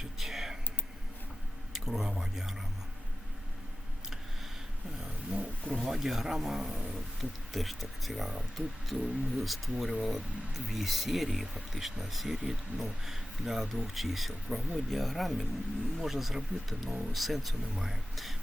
Значить, кругова діаграма. Е, Ну, кругова діаграма е, тут теж так цікаво. Тут е, ми створювали дві серії, фактично серії ну, для двох чисел. В круговій діаграмі можна зробити, але сенсу немає.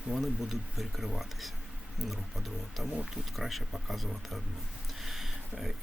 Вони будуть перекриватися друг по другу. Тому тут краще показувати одну.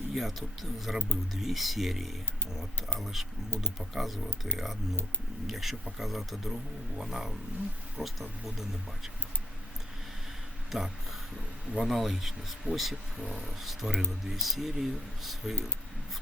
Я тут зробив дві серії, от, але ж буду показувати одну. Якщо показувати другу, вона ну, просто буде небачена. Так, в аналогічний спосіб створили дві серії.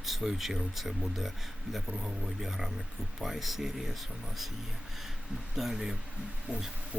В свою, чергу це буде для кругової діаграми QPy серія у нас є. Далі ось по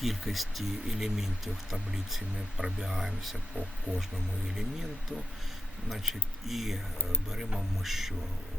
кількості елементів в таблиці ми пробігаємося по кожному елементу. Значить, і е, беремо ми що?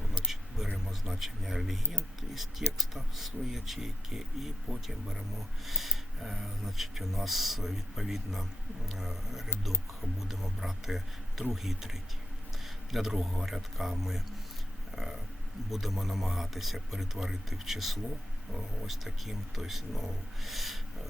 Значить, беремо значення легенд із текста в свої ячейки і потім беремо Е, Значить, у нас відповідно е, рядок будемо брати другий і третій. Для другого рядка ми будемо намагатися перетворити в число ось таким. Тобто, ну,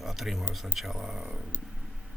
отримав спочатку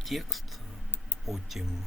текст, потім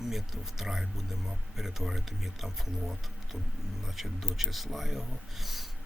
метод в try будемо перетворити методом float, тут, значить, до числа його.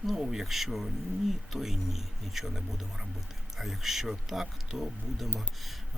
Ну, якщо ні, то і ні, нічого не будемо робити. А якщо так, то будемо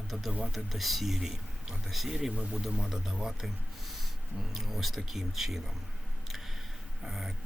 додавати до серії. А до серії ми будемо додавати ось таким чином.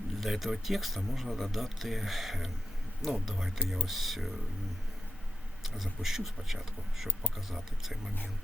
Для цього тексту можна додати, е, ну, давайте я ось е, запущу спочатку, щоб показати цей момент.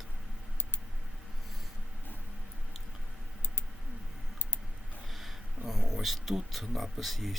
Ось тут напис є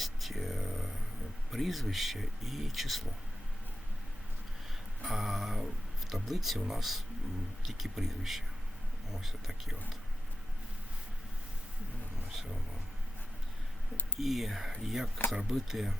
прізвище і число. А в таблиці у нас тільки прізвище. Ось такі от. Ось воно. І як зробити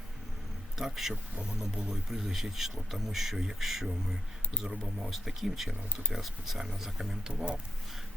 так, щоб воно було і прізвище, число. Тому що якщо ми зробимо ось таким чином, тут я спеціально закоментував,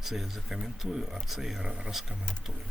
це я закоментую, а це я розкоментую.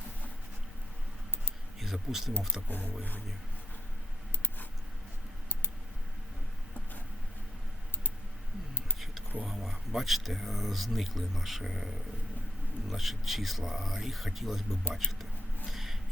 І запустимо в такому вигляді. Кругова. Бачите, зникли наші, наші числа, а їх хотілося б бачити.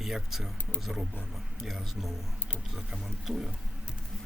Як це зроблено? Я знову тут закоментую,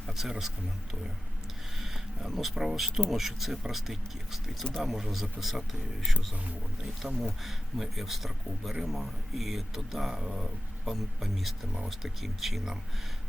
а це розкоментую. Е, Ну, справа в тому, що це простий текст, і туди можна записати що завгодно. І тому ми F-строку беремо і туди е, помістимо ось таким чином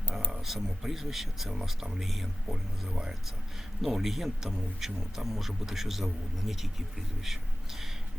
е, само прізвище. Це у нас там легенд поле називається. Ну, легенд тому чому? Там може бути що завгодно, не тільки прізвище.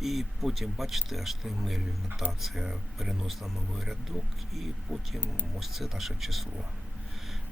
І потім, бачите, HTML нотація перенос на новий рядок, і потім ось це наше число.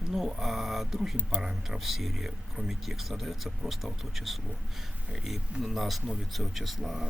Ну, а другим параметром в серии, кроме текста, дается просто то число. І на основі цього числа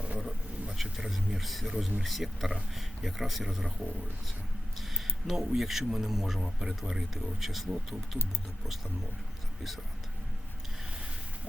значить, розмір, розмір сектора якраз і розраховується. Ну, якщо ми не можемо перетворити його в число, то тут буде просто 0 записувати.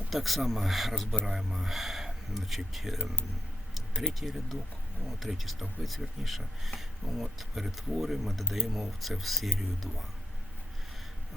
Так само розбираємо значить, ем, третій рядок, о, третій стовпець, верніше. От, перетворюємо, додаємо це в серію 2.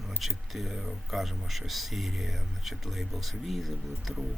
Значить, е, кажемо, що серія значить, labels visible true,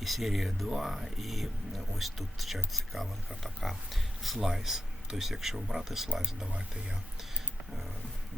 і серія 2, і ось тут ще цікавинка така слайс. Тобто, якщо обрати слайс, давайте я е,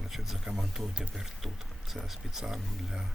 значить, закоментую тепер тут. Це спеціально для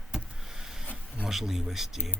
можливості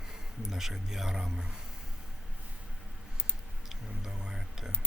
нашої діаграми. Давайте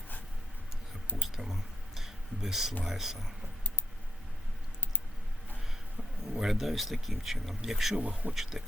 запустимо без слайса виглядає ось таким чином. Якщо ви хочете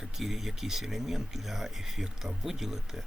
якийсь елемент для ефекту виділити,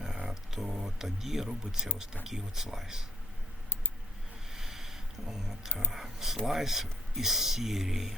е, то тоді робиться ось такий от слайс. От, е, слайс із серії.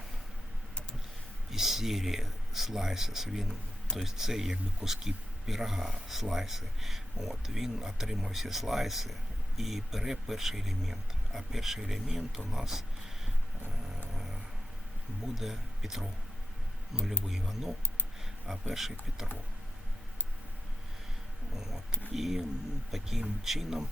Із серії slices, він, тобто це якби куски пірога, слайси. От, він отримав всі слайси і бере перший елемент. А перший елемент у нас е, буде Петров. Нульовий Іванов, а перший Петров. От. І таким чином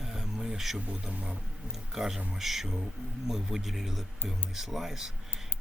е, ми що будемо, кажемо, що ми виділили певний слайс,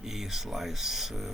і слайс, е,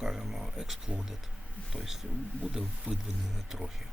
кажемо, exploded. Тобто буде видвинений трохи.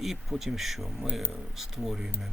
І потім що? Ми створюємо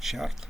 чарт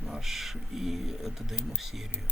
наш і додаємо серію.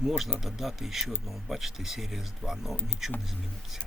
Можна додати ще одну, бачите, серія з 2, але нічого не зміниться.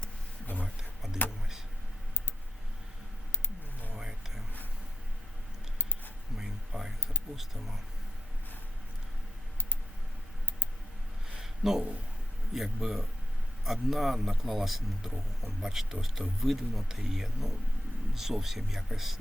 Давайте подивимось. Давайте MainPy запустимо. Ну, якби одна наклалася на другу. От бачите, ось то видвинуте є. Ну, зовсім якось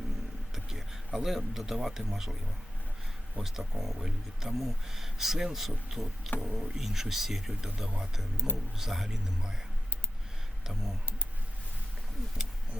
таке. Але додавати можливо. Ось такому вигляді. Тому сенсу тут іншу серію додавати ну, взагалі немає. Тому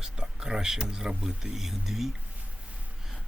ось так. Краще зробити їх дві.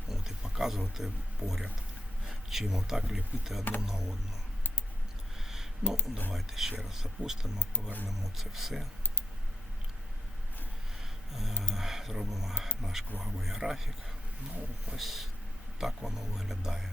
От, і показувати поряд, чим отак ліпити одну на одну. Ну, давайте ще раз запустимо, повернемо це все. Е, Зробимо наш круговий графік. Ну, ось так воно виглядає.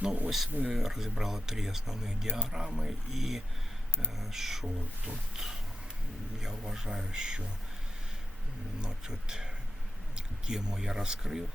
Ну, ось ми розібрали три основні діаграми і е, що тут я вважаю, що ну, тут тему я розкрив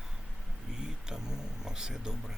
і тому ну, все добре.